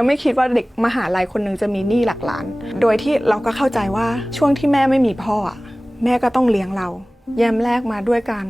ยังไม่คิดว่าเด็กมหาลัยคนหนึ่งจะมีหนี้หลักล้าน โดยที่เราก็เข้าใจว่าช่วงที่แม่ไม่มีพ่ออะแม่ก็ต้องเลี้ยงเราแยมแรกมาด้วยกัน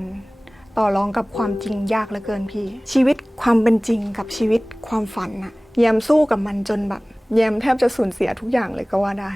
ต่อรองกับความจริงยากเหลือเกินพี่ ชีวิตความเป็นจริงกับชีวิตความฝันอะแยมสู้กับมันจนแบบแยมแทบจะสูญเสียทุกอย่างเลยก็ว่าได้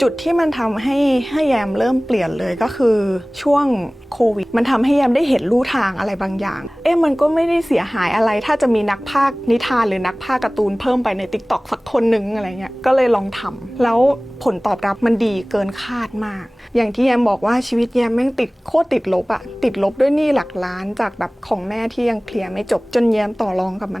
จุดที่มันทำให้ให้แยมเริ่มเปลี่ยนเลยก็คือช่วงโควิด มันทำให้แยมได้เห็นลู่ทางอะไรบางอย่าง เอ๊ะมันก็ไม่ได้เสียหายอะไร ถ้าจะมีนักพากย์นิทานหรือนักพากย์การ์ตูนเพิ่มไปใน t ิ k t o k สักคนหนึ่งอะไรเงี้ยก็เลยลองทำแล้วผลตอบรับมันดีเกินคาดมาก อย่างที่แยมบอกว่าชีวิตแยมแม่งติดโคตรติดลบอะติดลบด้วยหนี้หลักล้านจากแบบของแม่ที่ยังเคลียร์ไม่จบจนแยมต่อรองกับมั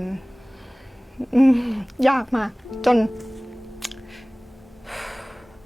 น อืมยากมากจน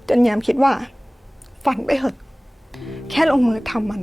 จนแยมคิดว่า ฝันไปเถอะ แค่ลงมือทำมัน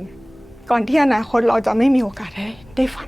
ก่อนที่อนาคตเราจะไม่มีโอกาสได้ได้ฝัน